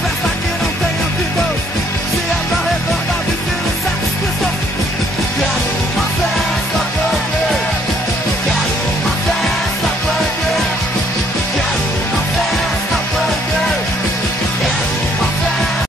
fast I can.